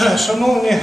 Шановні,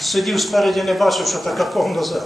сидів спереді, не бачив, що така повна зала.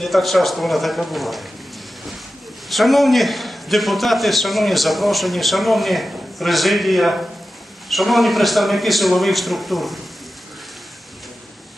Не так часто вона така буває. Шановні депутати, шановні запрошені, шановні президія, шановні представники силових структур.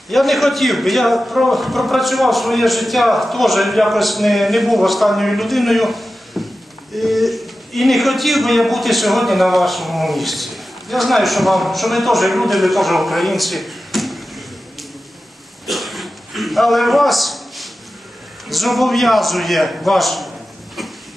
Я не хотів би, я пропрацював своє життя, теж якось не, не був останньою людиною. І, і не хотів би я бути сьогодні на вашому місці. Я знаю, що вам, що ви теж люди, ви теж українці. Але вас зобов'язує ваш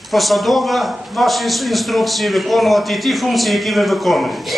посадова, ваші інструкції виконувати ті функції, які ви виконуєте.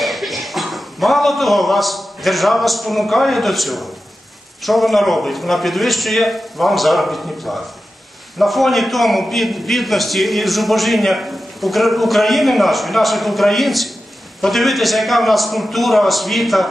Мало того, вас держава спонукає до цього. Що вона робить? Вона підвищує вам заробітні плати. На фоні тому бідності і зубожіння України нашої, наших українців, подивитися, яка в нас культура, освіта,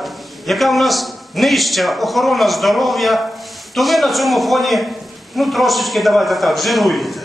яка в нас нижча охорона здоров'я, то ви на цьому фоні, ну трошечки, давайте так, жируєте.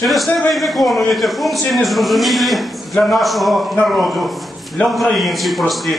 Через те ви виконуєте функції незрозумілі для нашого народу, для українців простих,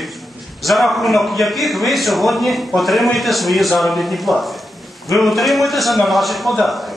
за рахунок яких ви сьогодні отримуєте свої заробітні плати. Ви утримуєтеся на наших податках.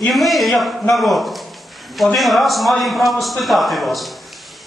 І ми, як народ, один раз маємо право спитати вас.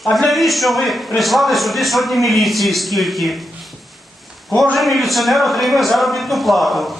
А для що ви прислали сюди сьогодні міліції скільки? Кожен міліціонер отримує заробітну плату.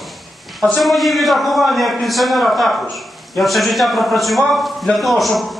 А це мої відрахування як пенсіонера також. Я все життя пропрацював для того, щоб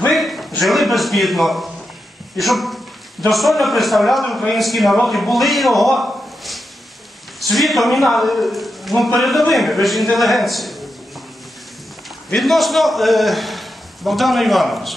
ви жили безбідно. І щоб достойно представляли український народ і були його світом і ну, передовими, ви ж інтелігенція. Відносно е, Богдана Івановича.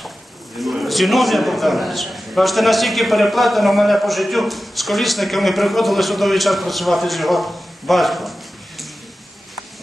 Зіновія Богдановича. Бачите, настільки переплетено мене по життю з колісниками приходили судовий час працювати з його батьком.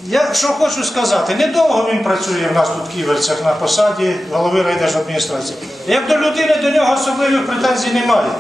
Я що хочу сказати, недовго він працює в нас тут в Ківерцях на посаді голови райдержадміністрації. Як до людини до нього особливих претензій немає.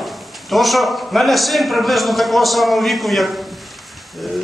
Тому що в мене син приблизно такого самого віку, як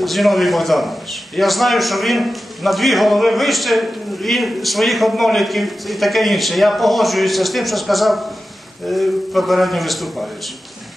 е, Зіновій Богданович. Я знаю, що він на дві голови вище і своїх однолітків і таке інше. Я погоджуюся з тим, що сказав е, попередній виступаючий.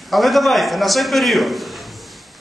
Але давайте на цей період,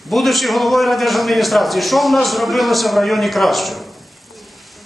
будучи головою райдержадміністрації, що в нас зробилося в районі кращого?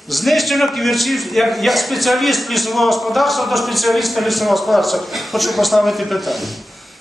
Знищено ківерців, як, як спеціаліст лісового господарства до спеціаліста лісового господарства, хочу поставити питання.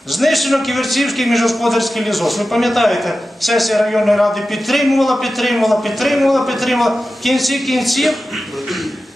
Знищено Ківерцівський міжгосподарський лісгосп. Ви пам'ятаєте, сесія районної ради підтримувала, підтримувала, підтримувала, підтримувала. В кінці кінців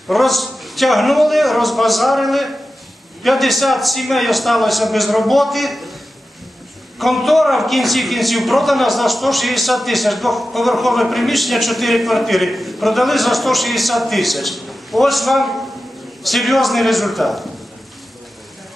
розтягнули, розбазарили. 50 сімей осталося без роботи. Контора в кінці кінців продана за 160 тисяч. Двохповерхове приміщення, 4 квартири. Продали за 160 тисяч. Ось вам серйозний результат.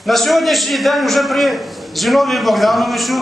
На сьогоднішній день вже при Зіновію Богдановичу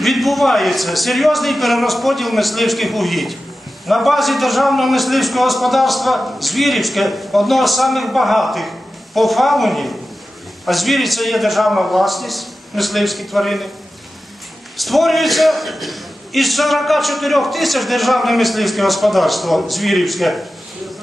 відбувається серйозний перерозподіл мисливських угідь. На базі Державного мисливського господарства Звірівське, одного з самих багатих по фауні, а звірі це є державна власність, мисливські тварини, створюється із 44 тисяч державне мисливське господарство Звірівське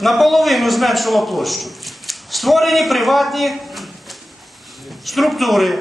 наполовину зменшило площу. Створені приватні структури.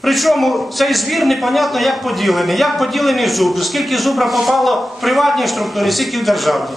Причому цей звір непонятно як поділений, як поділений зубр, скільки зубра попало в приватні структури, скільки в державні.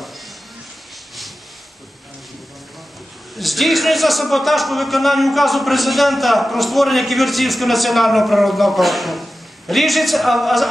Здійснюється саботаж по виконанню указу президента про створення Ківерцівського національного природного парку. Ріжеться,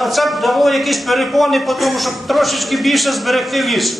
а це дало якісь перепони по тому, щоб трошечки більше зберегти лісу.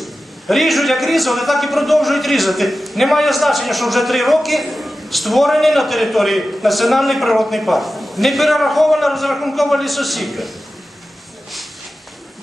Ріжуть, як різали, так і продовжують різати. Немає значення, що вже три роки створений на території Національний природний парк. Не перерахована розрахункова лісосіка.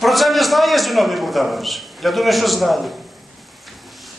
Про це не знає Зіновій Богданович? Я думаю, що знає.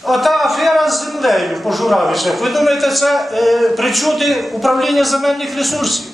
Ота афера з землею по Журавішах, ви думаєте, це е, причуди управління земельних ресурсів?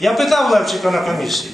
Я питав Левчика на комісії.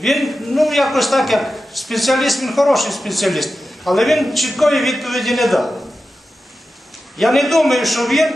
Він, ну, якось так, як спеціаліст, він хороший спеціаліст, але він чіткої відповіді не дав. Я не думаю, що він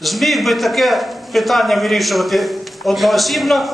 зміг би таке питання вирішувати одноосібно,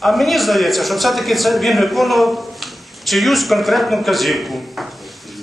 а мені здається, що все-таки він виконував чиюсь конкретну вказівку.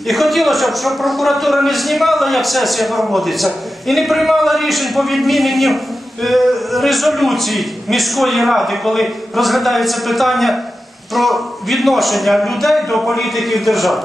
І хотілося б, щоб прокуратура не знімала, як сесія проводиться, і не приймала рішень по відміненню е, резолюцій міської ради, коли розглядається питання про відношення людей до політики в державі.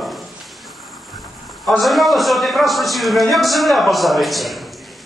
А займалося от якраз розслідування, як земля базариться.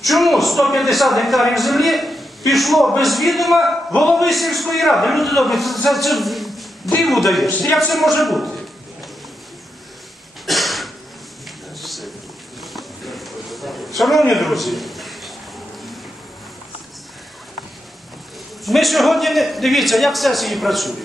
Чому 150 гектарів землі пішло без відома голови сільської ради? Люди добрі, це, це, це диву даєш. Як це може бути? Шановні друзі, ми сьогодні не дивіться, як сесії працюють.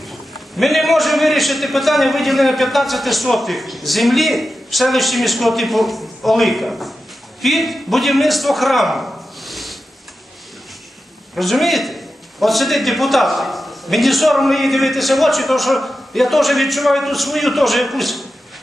Ми не можемо вирішити питання виділення 15 сотих землі в селищі міського типу Олика під будівництво храму. Розумієте? От сидить депутат. Мені соромно їй дивитися в очі, тому що я теж відчуваю тут свою теж якусь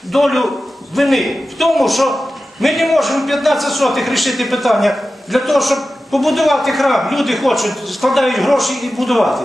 долю вини в тому, що ми не можемо 15 сотих рішити питання для того, щоб побудувати храм. Люди хочуть, складають гроші і будувати.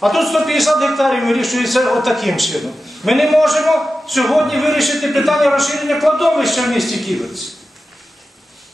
А тут 150 гектарів вирішується отаким чином. Ми не можемо сьогодні вирішити питання розширення кладовища в місті Ківерці.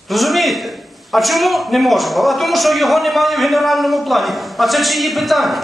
Розумієте? А чому не можемо? А тому, що його немає в генеральному плані. А це чиї питання?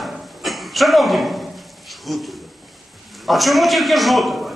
Шановні. А чому тільки Жгутова?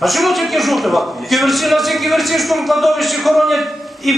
А чому тільки Жгутова? Ківерці на цій ківерцівському кладовищі хоронять і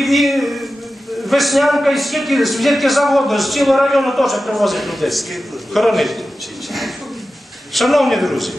Веснянка, і скільки, скільки завгодно, з цілого району теж привозять людей. Хоронити. Шановні друзі,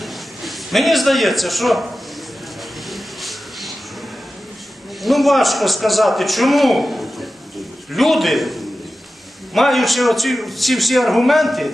мені здається, що ну важко сказати, чому люди, маючи оці, ці всі аргументи,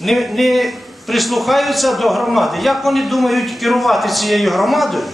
не, не прислухаються до громади. Як вони думають керувати цією громадою,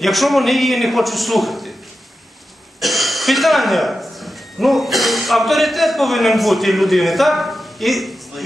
якщо вони її не хочуть слухати? Питання. Ну, авторитет повинен бути людини, так? І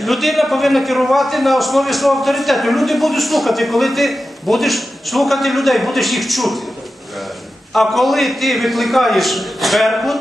людина повинна керувати на основі свого авторитету. Люди будуть слухати, коли ти будеш слухати людей, будеш їх чути. А коли ти викликаєш Беркут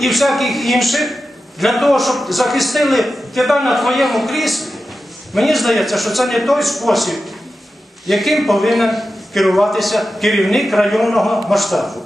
і всяких інших для того, щоб захистили тебе на твоєму кріслі, мені здається, що це не той спосіб, яким повинен керуватися керівник районного масштабу.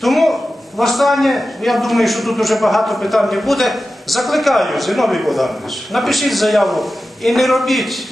Тому останнє, я думаю, що тут вже багато питань не буде. Закликаю, Зіновій Богданович, напишіть заяву і не робіть,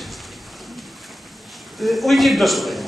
е, уйдіть до своєї.